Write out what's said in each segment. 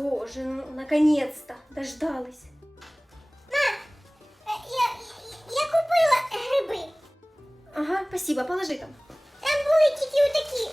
Боже, ну наконец-то дождались. Е, Я, я купила гриби. Ага, спасибо, положи там. Там були тільки отакі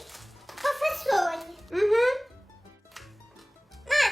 пофасовані. Угу. Ма,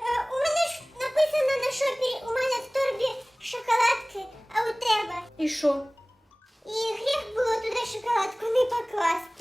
е, у мене ж написано на шопері, у мене в торбі шоколадки, а у тебе. І що? І гріх було туди шоколадку не покласти.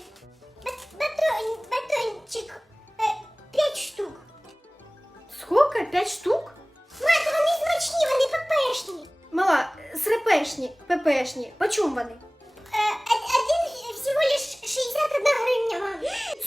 Пепешні. Почем вони? Е, один всього лиш 61 гривня, мам.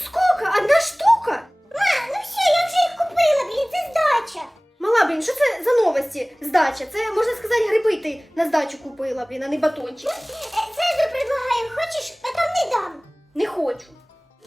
Сколько? Одна штука? Ма, ну все, я вже їх купила, блін, це здача. Мала, блін, що це за новості? Здача. Це можна сказати, гриби ти на здачу купила, блін, а не батончик. Е, Зразу предлагаю, хочеш, потім не дам. Не хочу.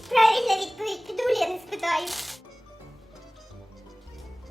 Правильна відповідь, піду Лени спитаю.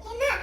Ліна,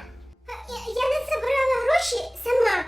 а я, я не забрала гроші сама.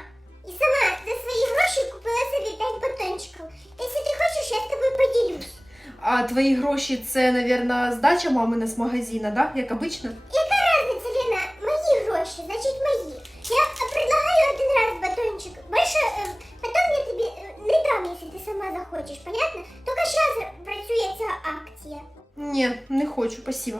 І сама за свої гроші купила собі 5 батончиків. Якщо ти хочеш, я з тобою поділюсь. А твої гроші це, навірно, здача мамина з магазина, да? Як обично? Яка разниця, Лена? Мої гроші, значить мої. Я предлагаю один раз батончик. Більше е, потім я тобі е, не дам, якщо ти сама захочеш, понятно? Тільки зараз працює ця акція. Ні, не хочу, спасибо.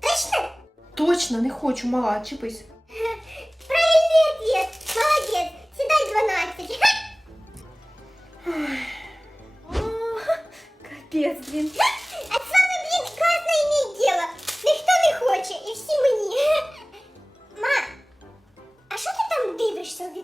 Точно? Точно не хочу, мала, чіпись.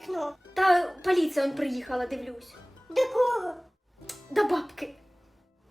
вікно? Та поліція он приїхала, дивлюсь. До кого? До бабки.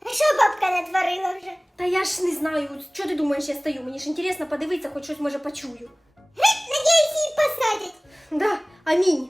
А що бабка натворила вже? Та я ж не знаю, що ти думаєш, я стою? Мені ж інтересно подивитися, хоч щось може почую. Надіюсь, її посадять. Да, амінь.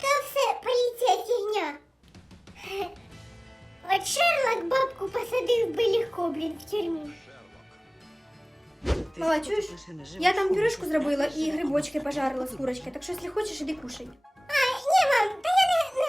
Та все, поліція фігня. От Шерлок бабку посадив би легко, блін, в тюрму. Мала, чуєш? Я там пюрешку зробила і грибочки пожарила з курочкою, так що, якщо хочеш, іди кушай. А, ні, мам, та я не, не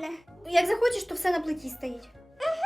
голодна. Як захочеш, то все на плиті стоїть. М-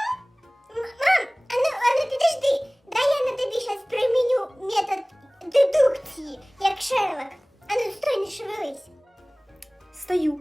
Мам, а ну, а ну підожди, дай я на тобі зараз приміню метод дедукції, як Шерлок. А ну, стой, не шевелись. Стою.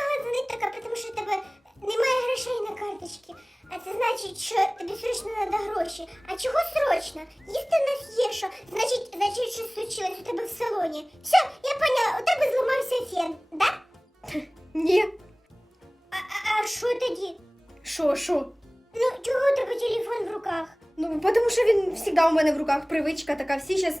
В руках привичка така. Всі зараз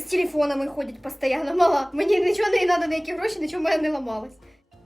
з телефонами ходять постійно. Мала. Мені нічого не треба, ніякі гроші, нічого в мене не ламалось.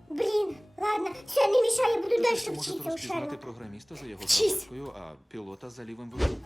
Блін, ладно, все, не мішай, я буду далі вчитися у Шерлока. програміста за його Вчись. а пілота за лівим виходом.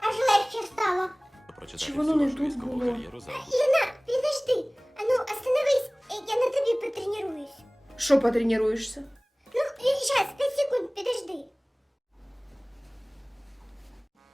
Аж легче стало. Прочитати Чи воно всю не вашу тут військову було? кар'єру за Що потренуєшся? Ну, сейчас, 5 секунд, подожди.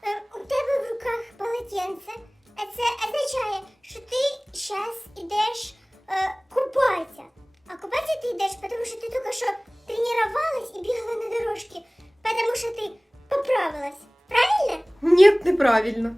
Е, У тебе в руках полотенце, а це означає, що ти зараз йдеш е, купатися. А купатися ти йдеш, тому що ти тільки що тренувалась і бігала на дорожці, тому що ти поправилась. Правильно? Ні, неправильно.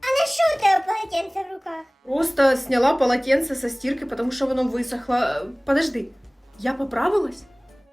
А на що у тебе полотенце в руках? Просто сняла полотенце со стирки, потому что оно высохло. Э, Подожди, я поправилась?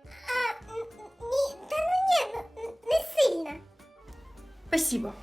А, ні, та ну ні, не сильно. Спасибо.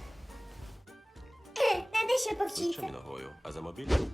Е, Надо ще повчитися. Чому ногою, а за мобільним?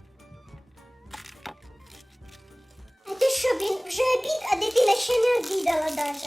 А ти що, блін, вже обід, а дитина ще не обідала даже.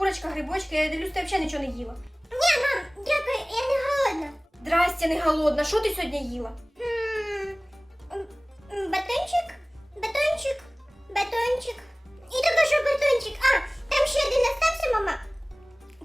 Курочка, грибочки, я дивлюсь, ти взагалі нічого не їла. Ні, мам, дякую, я не голодна. Здрастя, не голодна, що ти сьогодні їла? М, м, м, Батончик, батончик, батончик. І тільки що батончик. А, там ще один остався, мама.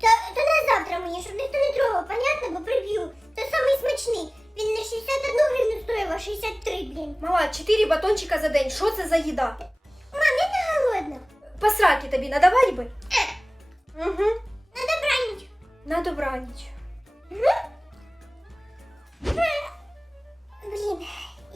То, то на завтра мені, щоб ніхто не трогав, понятно, бо приб'ю. То самий смачний. Він не 61 гривну стоїв, а 63, блін. Мала, 4 батончика за день, що це за їда?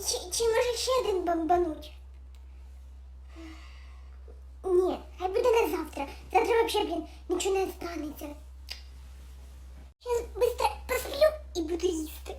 Чи, чи може ще один бомбануть? Ні, хай буде на завтра. Завтра взагалі, блін, нічого не станеться. Зараз швидко посплю і буду їсти.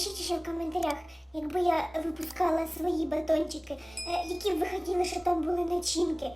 Напишіть ще в коментарях, якби я випускала свої батончики, е, які б ви хотіли, щоб там були начинки.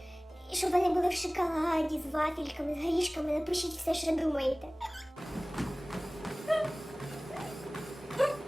І щоб вони були в шоколаді, з вафельками, з горішками. Напишіть все, що думаєте.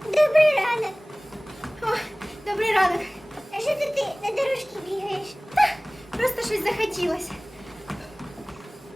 Добрий ранок. О, добрий ранок. А що це ти на дорожці бігаєш? Просто щось захотілося.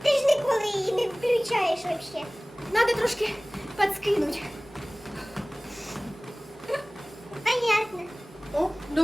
Ти ж ніколи її не включаєш взагалі. Надо трошки підскинуть.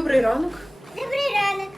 Добрий ранок. Добрий ранок.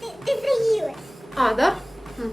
Ти, ти заїлась. А, да? М,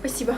Спасибо.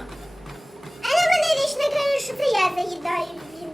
А на мене вічно кажуть, що це я заїдаю, блін.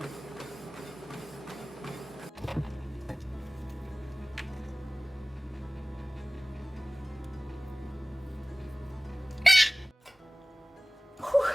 Фух.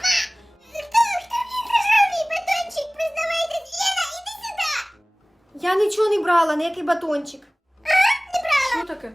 Хто, хто мені зажав мій батончик? Признавайтесь. Лена, іди сюди. Я нічого не брала, ніякий батончик. Ага, не брала. Що таке?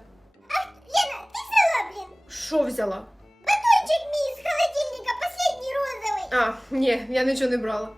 А, Лена, ти взяла, блін. Що взяла? Батончик мій з холодильника, последній розовий. А, ні, я нічого не брала.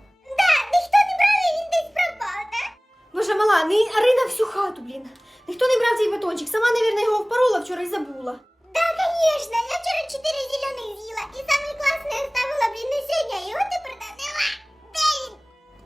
Да, ніхто не брав, і він десь пропав, так? Боже, мала, не Арина всю хату, блін. Ніхто не брав цей батончик. Сама, навірно, його впорола вчора і забула. Да, конечно. Я вчора чотири зелених з'їла. І самий класний оставила, блін, на сьогодні, його там нема. Де він?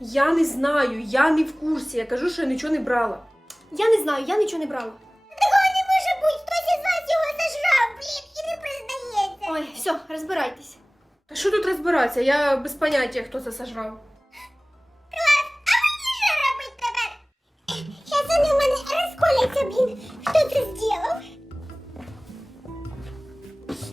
Я не знаю, я не в курсі. Я кажу, що я нічого не брала. Я не знаю, я нічого не брала. Все, розбирайтесь. Та що тут розбиратися? Я без поняття, хто це сожрав.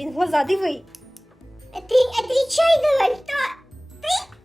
Блін, глаза, диви. Отвечай давай, хто? Ти?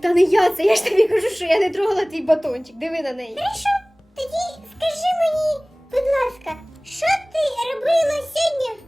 Та не я це, я ж тобі кажу, що я не трогала твій батончик, диви на неї. Хорошо, тоді скажи мені, будь ласка, що ти робила сьогодні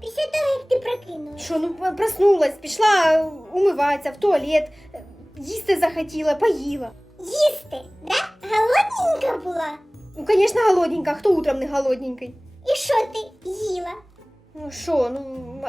після того, як ти прокинулась? Що, ну проснулась, пішла умиватися в туалет, їсти захотіла, поїла. Їсти, да? Голодненька була? Ну, звісно, голодненька, хто утром не голодненький? І що ти? Ну що, ну,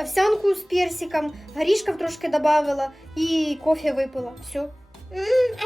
овсянку з персиком, горішків трошки добавила і кофе випила. Все.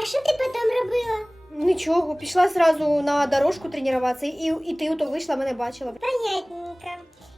А що ти потім робила? Нічого, пішла сразу на дорожку тренуватися, і, і ти ото вийшла, мене бачила. Понятненько.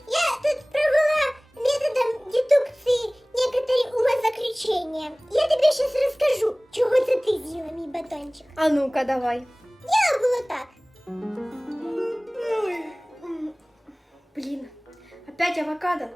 Я тут провела методом дедукції некоторі умозаключення. Я тобі зараз розкажу, чого це ти з'їла мій батончик. А ну-ка, давай. Діло було так. опять авокадо?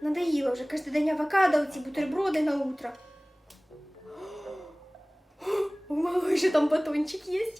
Надоело вже кожен день авокадо, ці бутерброди на утро. У мами ще там батончик є.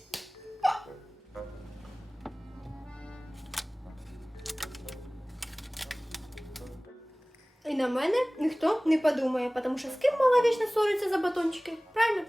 І на мене ніхто не подумає, тому що з ким мала вічно ссориться за батончики, правильно?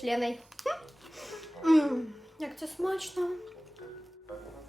З Леною. М. М. Як це смачно.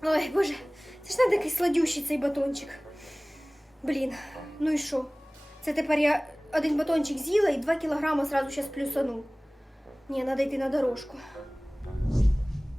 Ой, боже, це ж не такий сладющий цей батончик. Блін, ну і що? Це тепер я один батончик з'їла і 2 кілограма сразу зараз плюсану. Ні, треба йти на дорожку.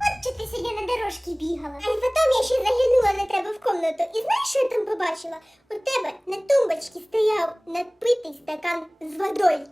От чи ти сьогодні на дорожці бігала. А потім я ще заглянула на тебе в комнату. І знаєш, що я там побачила? У тебе на тумбочці стояв надпитий стакан з водою.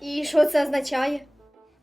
І що це означає?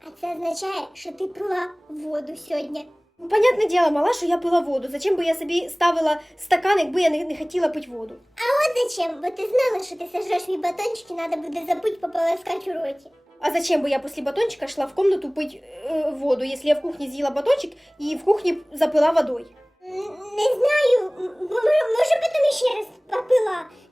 А це означає, що ти пила воду сьогодні. Ну, понятне діло, мала, що я пила воду. Зачем би я собі ставила стакан, якби я не, не хотіла пити воду? А от зачем? Бо ти знала, що ти сожреш мій батончик і треба буде забути пополоскати у роті. А зачем бы я после батончика шла в комнату пить э, воду, если я в кухне съела батончик и в кухне запила водой? М, Не знаю, м, бо мо- може потім ще раз попила.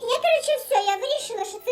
Я, коротше, все, я вирішила, що це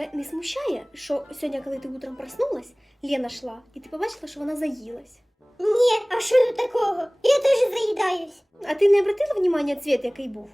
тебе не смущає, що сьогодні, коли ти утром проснулась, Лена шла, і ти побачила, що вона заїлась? Ні, а що тут такого? Я теж заїдаюсь. А ти не обратила внимання цвіт, який був?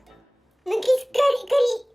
Ну, якийсь карі... карі...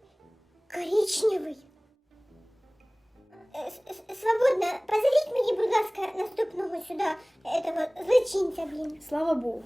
коричневий. Е, с- с- Свободно, позовіть мені, будь ласка, наступного сюди, этого злочинця, блін. Слава Богу.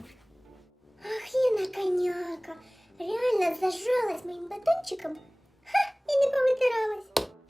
Ах, Лена коняка. Реально зажралась моїм батончиком. Ха, і не повитиралась.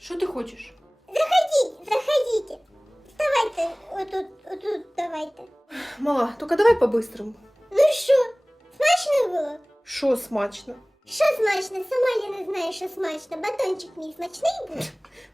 Що ти хочеш? Заходіть, заходіть. Вставайте, отут, отут давайте. Мала, тільки давай по-бистрому. Ну що, смачно було? Що смачно? Що смачно? Сама я не знаю, що смачно. Батончик мій смачний був.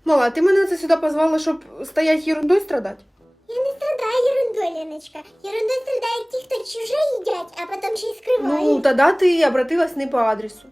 Мала, ти мене це сюди позвала, щоб стоять ерундою страдати? Я не страдаю ерундой, Леночка. Ерундой страдають ті, хто чуже їдять, а потім ще й скривають. Ну, тоді ти обратилась не по адресу.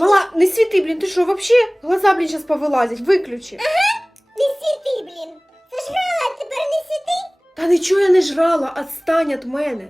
Мала, не світи, блін, ти що, вообще? Глаза, блін, зараз повилазять, виключи. Не світи, блін. Зажрала, тепер не світи? Та нічого я не жрала, отстань від мене.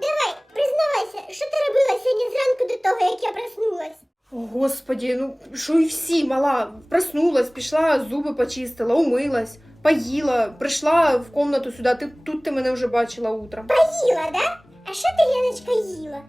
Давай, признавайся, що ти робила сьогодні зранку до того, як я проснулась? О, господі, ну що і всі, мала, проснулась, пішла, зуби почистила, умилась, поїла, прийшла в комнату сюди, ти, тут ти мене вже бачила утром. Поїла, да? А що ти, Леночка, їла?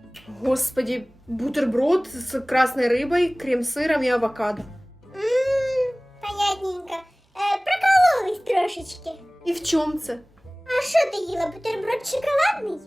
Господі, бутерброд з красною рибою, крем-сиром і авокадо. Ммм, понятненько. Е, прокололась трошечки. І в чому це? А що ти їла? Бутерброд шоколадний?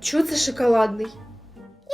Чого це шоколадний?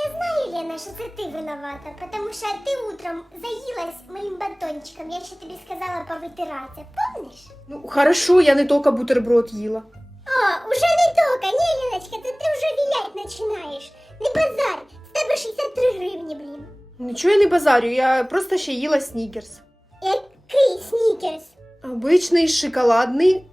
Я знаю, Лена, що це ти виновата, тому що ти утром заїлась моїм батончиком. Я ще тобі сказала повитиратися, помниш? Ну, хорошо, я не тільки бутерброд їла. О, уже не тока, ні, Леночка, це ти вже вілять починаєш. Не базар, з тебе 63 гривні, блін. Нічого я не базарю, я просто ще їла снікерс. Який снікерс? Обичний шоколадний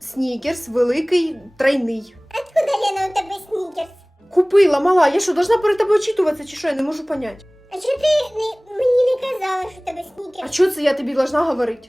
снікерс, великий, тройний. Откуда, Лена, у тебе снікерс? Купила, мала, я що, должна перед тобою очитуватися, чи що, я не можу понять. А чого ти не, мені не казала, що у тебе А снікерс? чого це я тобі должна говорити?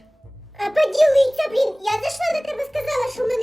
А поділися, блін. Я зайшла до тебе сказала, що в мене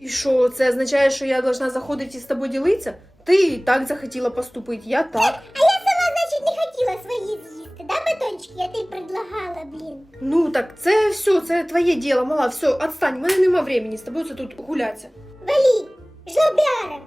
І що, це означає, що я должна заходити і з тобою ділитися? Ти і так захотіла поступити, я так. А я сама, значить, не хотіла свої з'їсти, да, батончики? Я тобі предлагала, блін. Ну так це все, це твоє діло, мала, все, отстань, в мене нема времени з тобою це тут гулятися. Валі, жлобяра.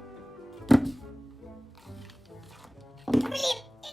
Блін, ти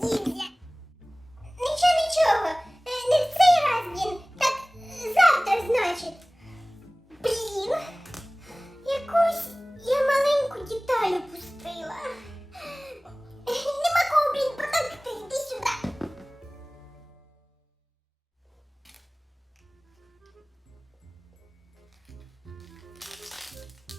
куди йди?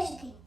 каждый.